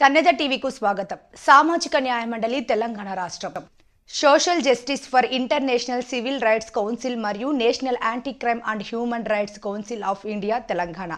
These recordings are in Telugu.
సన్నజ టీవీకు స్వాగతం. సామాజిక న్యాయ మండలి తెలంగాణ రాష్ట్రం. Social justice for international civil rights council మరియు national anti crime and human rights council of India Telangana.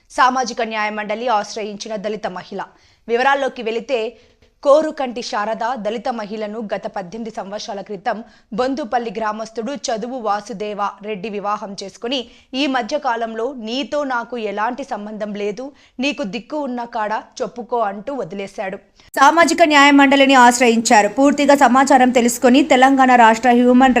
సామాజిక న్యాయ మండలి ఆశ్రయించిన దళిత మహిళ. వివరాల్లోకి వెళితే కోరుకంటి శారద దళిత మహిళను గత పద్దెనిమిది సంవత్సరాల క్రితం బొందుపల్లి గ్రామస్తుడు చదువు వాసుదేవ రెడ్డి వివాహం చేసుకుని ఈ మధ్య కాలంలో నీతో నాకు ఎలాంటి సంబంధం లేదు నీకు దిక్కు ఉన్న కాడ చెప్పుకో అంటూ వదిలేశాడు. సామాజిక న్యాయ మండలిని ఆశ్రయించారు. పూర్తిగా సమాచారం తెలుసుకుని తెలంగాణ రాష్ట్ర హ్యూమన్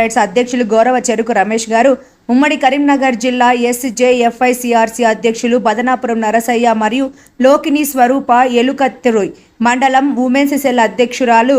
రైట్స్ అధ్యక్షులు గౌరవ చెరుకు రమేష్ గారు ఉమ్మడి కరీంనగర్ జిల్లా ఎస్జేఎఫ్ఐసిఆర్సి అధ్యక్షులు బదనాపురం నరసయ్య మరియు లోకిని స్వరూప ఎలుకత్తిరోయ్ మండలం ఉమెన్స్ సెల్ అధ్యక్షురాలు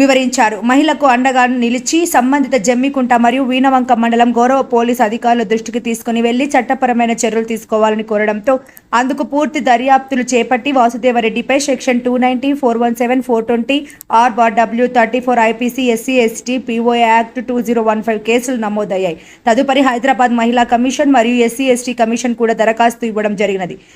వివరించారు. మహిళకు అండగా నిలిచి సంబంధిత జమ్మికుంట మరియు వీణవంక మండలం గౌరవ పోలీస్ అధికారుల దృష్టికి తీసుకుని వెళ్ళి చట్టపరమైన చర్యలు తీసుకోవాలని కోరడంతో అందుకు పూర్తి దర్యాప్తులు చేపట్టి వాసుదేవరెడ్డిపై section two ninety four one seven four twenty R W thirty four IPC SC ST POA act two zero one five కేసులు నమోదయ్యాయి. తదుపరి హైదరాబాద్ మహిళా కమిషన్ మరియు ఎస్సీ ఎస్టీ కమిషన్ కూడా దరఖాస్తు ఇవ్వడం జరిగినది.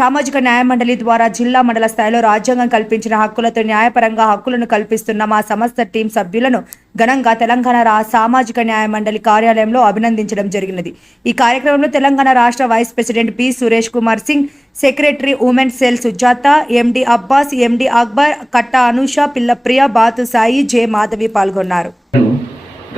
సామాజిక న్యాయ మండలి ద్వారా జిల్లా మండల స్థాయిలో రాజ్యాంగం కల్పించిన హక్కులతో న్యాయపరంగా హక్కులను కల్పిస్తున్న. మా సంస్థ టీం సభ్యులను ఘనంగా తెలంగాణ రా సామాజిక న్యాయ మండలి కార్యాలయంలో అభినందించడం జరిగినది. ఈ కార్యక్రమంలో తెలంగాణ రాష్ట్ర vice president P Suresh Kumar Singh secretary women cell Sujatha MD Abbas MD Akbar Katta Anusha Pillapriya బాతు సాయి జె మాధవి పాల్గొన్నారు.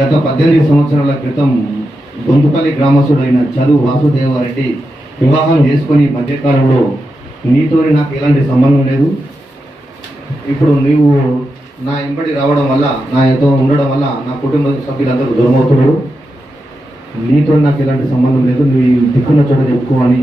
గత పద్దెనిమిది సంవత్సరాల క్రితం గొంతుపల్లి గ్రామస్తుడైన చదువు వాసుదేవారెడ్డి వివాహం చేసుకుని మధ్యకాలంలో నీతో నాకు ఎలాంటి సంబంధం లేదు. ఇప్పుడు నీవు నా ఎంబడి రావడం వల్ల నా ఎంతో ఉండడం వల్ల నా కుటుంబ సభ్యులందరూ దూరం అవుతున్నారు నీతో నాకు ఎలాంటి సంబంధం లేదు. నీ దిక్కున్న చోట చెప్పుకో అని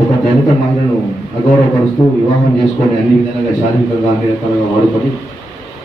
ఒక దళిత మహిళను అగౌరవపరుస్తూ వివాహం చేసుకొని అన్ని విధాలుగా శారీరకంగా అన్ని రకాలుగా వాడుకొని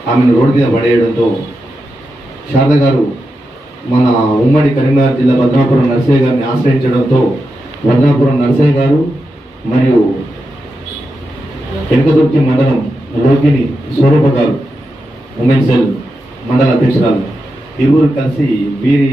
ఆమెను రోడ్డు మీద పడేయడంతో శారద గారు మన ఉమ్మడి కరీంనగర్ జిల్లా భద్రాపురం నర్సయ్య గారిని ఆశ్రయించడంతో భద్రాపురం నర్సయ్య గారు మరియు వెనుకదుర్తి మండలం లోకిని స్వరూప గారు ఉమెన్ సెల్ మండల అధ్యక్షురాలు. ఇరువురు కలిసి వీరి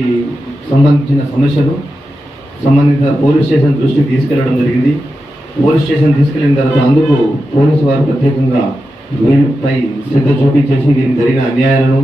సంబంధించిన సమస్యలు సంబంధిత పోలీస్ స్టేషన్ దృష్టికి తీసుకెళ్ళడం జరిగింది. పోలీస్ స్టేషన్ తీసుకెళ్ళిన తర్వాత అందుకు పోలీసు వారు ప్రత్యేకంగా వీరిపై శ్రద్ధ చూపించేసి వీరికి జరిగిన అన్యాయాలను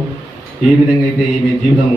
ఏ విధంగా అయితే ఈమె జీవితం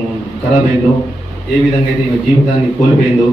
ఖరాబ్ అయిందో ఏ విధంగా అయితే ఈమె జీవితాన్ని కోల్పోయిందో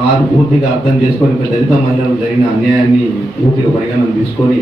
ఆ పూర్తిగా అర్థం చేసుకొని ఒక దళిత మహిళలు జరిగిన అన్యాయాన్ని పూర్తిగా పరిగణన తీసుకొని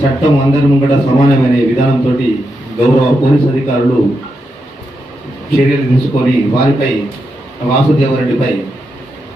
చట్టం అందరి ముంగట సమానమైన విధానంతో గౌరవ పోలీస్ అధికారులు చర్యలు తీసుకొని వారిపై వాసుదేవరెడ్డిపై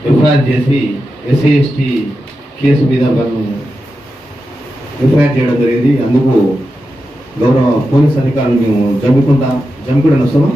ఎఫ్ఐఆర్ చేసి ఎస్సీ ఎస్టీ కేసు మీద ఎఫ్ఐఆర్ చేయడం జరిగింది. అందుకు గౌరవ పోలీస్ అధికారులు మేము జమ్ముకుంటా జమ్ముకుంటా నష్టమా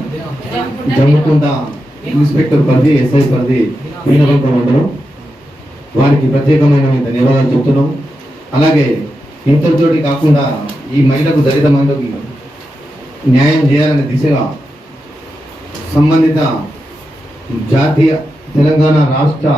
జమ్ముకుంటా ఇన్స్పెక్టర్ పరిధి ఎస్ఐ పరిధి వీణవంక ఉండడం వారికి ప్రత్యేకమైన ధన్యవాదాలు చెప్తున్నాం. అలాగే ఇంతటితోటి కాకుండా ఈ మహిళకు దళిత మహిళకు న్యాయం చేయాలనే దిశగా సంబంధిత జాతీయ తెలంగాణ రాష్ట్ర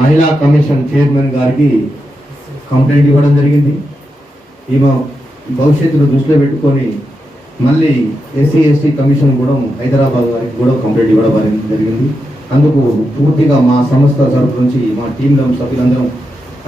మహిళా కమిషన్ చైర్మన్ గారికి కంప్లైంట్ ఇవ్వడం జరిగింది. ఈమె భవిష్యత్తును దృష్టిలో పెట్టుకొని మళ్ళీ ఎస్సీ ఎస్టీ కమిషన్ కూడా హైదరాబాద్ వారికి కూడా కంప్లైంట్ ఇవ్వడం జరిగింది. అందుకు పూర్తిగా మా సంస్థ తరఫు నుంచి మా టీంలో సభ్యులందరం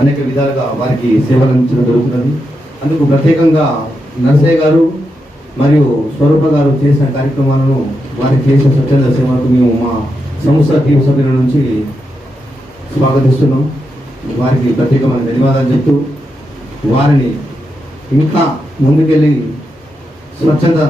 అనేక విధాలుగా వారికి సేవలు అందించడం జరుగుతున్నది. అందుకు ప్రత్యేకంగా నర్సయ్య గారు మరియు స్వరూప గారు చేసిన కార్యక్రమాలను వారికి చేసిన స్వచ్ఛంద సేవలకు మేము మా సంస్థ టీం సభ్యుల నుంచి స్వాగతిస్తున్నాం. వారికి ప్రత్యేకమైన ధన్యవాదాలు చెప్తూ వారిని ఇంకా ముందుకెళ్ళి స్వచ్ఛంద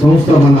సంస్థ మన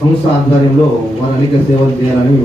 సంస్థ ఆధ్వర్యంలో వారు అనేక సేవలు చేయాలని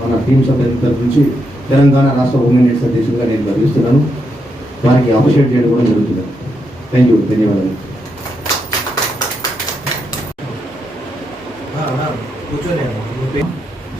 మన టీం సభ్యుల తరఫు నుంచి తెలంగాణ రాష్ట్ర ఉమెన్ రైట్స్ అధ్యక్షుడిగా నేను భావిస్తున్నాను. వారికి అప్రిషియేట్ చేయడం కూడా జరుగుతుంది. థ్యాంక్ యూ ధన్యవాదాలు.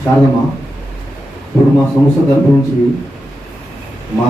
శారదమ్మ ఇప్పుడు మా సంస్థ తరపు నుంచి మా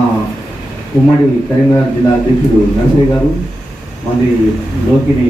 ఉమ్మడి కరీంనగర్ జిల్లా అధ్యక్షుడు నర్సయ్య గారు మరి లోకిని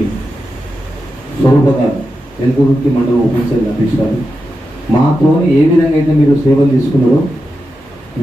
స్వరూప గారు ఎల్గురుకి మండలం ఉపన్సారి అధ్యక్షురాలు మాతో ఏ విధంగా అయితే మీరు సేవలు తీసుకున్నారో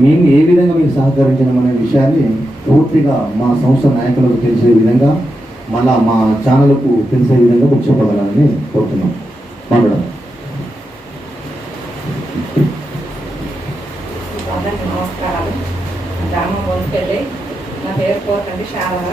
మేము ఏ విధంగా మీకు సహకరించడం అనే విషయాన్ని పూర్తిగా మా సంస్థ నాయకులకు తెలిసే విధంగా మళ్ళా మా ఛానల్కు తెలిసే విధంగా చెప్పగలని కోరుతున్నాం. మాట్లాడాలి అందరికీ నమస్కారాలు. గ్రామం వంకెళ్ళి నా పేరు కోరకండి శారద.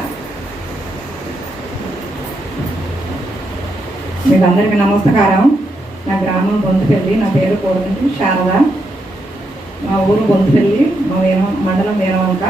మీకు అందరికీ నమస్కారం. నా గ్రామం బొంతుపల్లి నా పేరు కోరుకుంటు శారద. మా ఊరు బొంతుపల్లి మా వేణ మండలం వేణవంక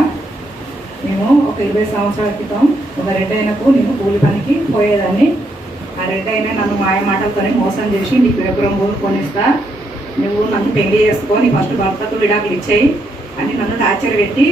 మేము ఒక ఇరవై సంవత్సరాల క్రితం ఒక రెడ్డైనకు నేను కూలి పనికి పోయేదాన్ని. ఆ అయినా నన్ను మాయ మాటలతోనే మోసం చేసి నీకు ఎకరం భూమి కొనిస్తా. నువ్వు నన్ను పెళ్ళి చేసుకో నీ ఫస్ట్ భర్తకు విడాకులు ఇచ్చేయి అని నన్ను టార్చర్ పెట్టి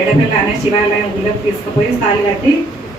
ఎడపిల్ల అనే శివాలయం గుళ్ళకి తీసుకుపోయి స్థాయి కట్టి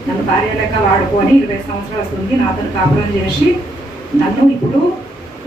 నన్ను భార్య లెక్క వాడుకొని ఇరవై సంవత్సరాలు వస్తుంది నాతో కాపురం చేసి నన్ను ఇప్పుడు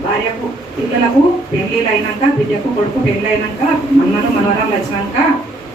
భార్యకు పిల్లలకు పెళ్ళిళ్ళు అయినాక బిడ్డకు కొడుకు పెళ్ళి అయినాక మన్నలు మనవరాలు వచ్చినాక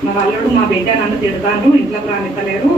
మా అల్లుడు మా బిడ్డ నన్ను తిడతాను ఇంట్లోకి రానిత్తలేరు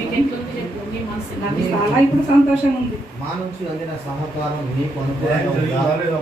మీకు ఎట్లుంది చెప్పు నీ మనసు నాకు చాలా ఇప్పుడు సంతోషం ఉంది మా నుంచి అందిన సహకారం మీకు అనుకూలంగా ఉందా?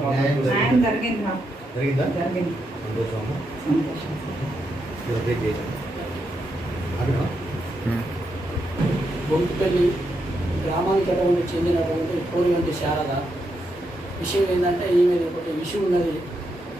న్యాయం న్యాయం జరిగిందా? జరిగింది? నాకు జరిగిందా జరిగింది? సంతోషము? సంతోషం. ఇది update చేశాను. అడుగునా? బొంతుపల్లి గ్రామానికి అటువంటి చెందినటువంటి కోరిగంటి శారద. విషయం ఏంటంటే ఈమె ఒకటి ఇష్యూ ఉన్నది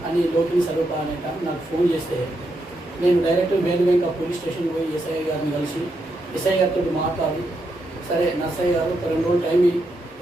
అని లోకిని స్వరూప అనేట నాకు ఫోన్ చేస్తే నేను డైరెక్ట్ వేలువెంక పోలీస్ స్టేషన్ పోయి ఎస్ఐ గారిని కలిసి ఎస్ఐ గారితో మాట్లాడి సరే నర్సయ్య గారు ఒక రెండు రోజులు టైం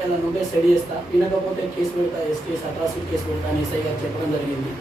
ఇలా నువ్వే స్టడీ చేస్తా. వినకపోతే కేసు పెడతా ఎస్టీఎస్ అట్రాసిటీ కేసు పెడతా అని ఎస్ఐ గారు చెప్పడం జరిగింది.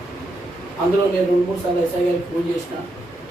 అందులో నేను రెండు మూడు సార్లు ఎస్ఐ గారికి ఫోన్ చేసిన.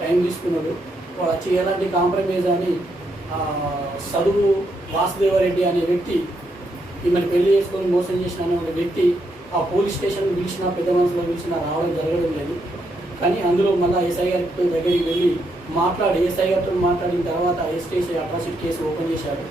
టైం తీసుకున్నాడు. వాడు వచ్చి ఎలాంటి కాంప్రమైజ్ అని సరువు వాసుదేవారెడ్డి వాసుదేవరెడ్డి అనే వ్యక్తి ఈమెను పెళ్ళి చేసుకొని మోసం చేసిన అనే ఒక వ్యక్తి ఆ పోలీస్ స్టేషన్ పిలిచిన పెద్ద మనసులో పిలిచిన రావడం జరగడం లేదు. కానీ అందులో మళ్ళీ ఎస్ఐ గారితో దగ్గరికి వెళ్ళి మాట్లాడి ఎస్ఐ గారితో మాట్లాడిన తర్వాత ఎస్టీసీ అట్రాసిటీ కేసు ఓపెన్ చేశాడు.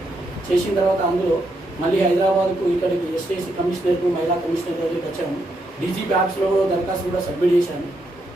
చేసిన తర్వాత అందులో మళ్ళీ హైదరాబాద్కు ఇక్కడికి ఎస్టీసీ కమిషనర్కు మహిళా కమిషనర్ దగ్గరికి వచ్చాము. డీజీ యాప్స్లో దరఖాస్తు కూడా సబ్మిట్ చేశాను.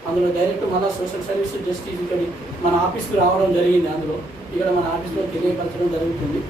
అందులో డైరెక్ట్ మళ్ళీ సోషల్ సర్వీస్ జస్టిస్ ఇక్కడ మన ఆఫీస్కి రావడం జరిగింది అందులో. ఇక్కడ మన ఆఫీస్లో తెలియపరచడం జరుగుతుంది.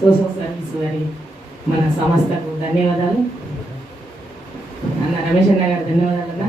సోషల్ సర్వీస్ వారి మన సంస్థకు ధన్యవాదాలు. అన్న రమేష్ అన్న గారు ధన్యవాదాలు అన్న.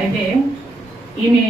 అయితే ఈమె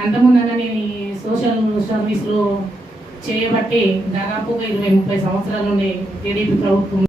అంతకుముందన్న సోషల్ నేను ఈ సోషల్ సర్వీస్లో చేయబట్టి దాదాపుగా ఇరవై ముప్పై సంవత్సరాల నుండి టీడీపీ ప్రభుత్వం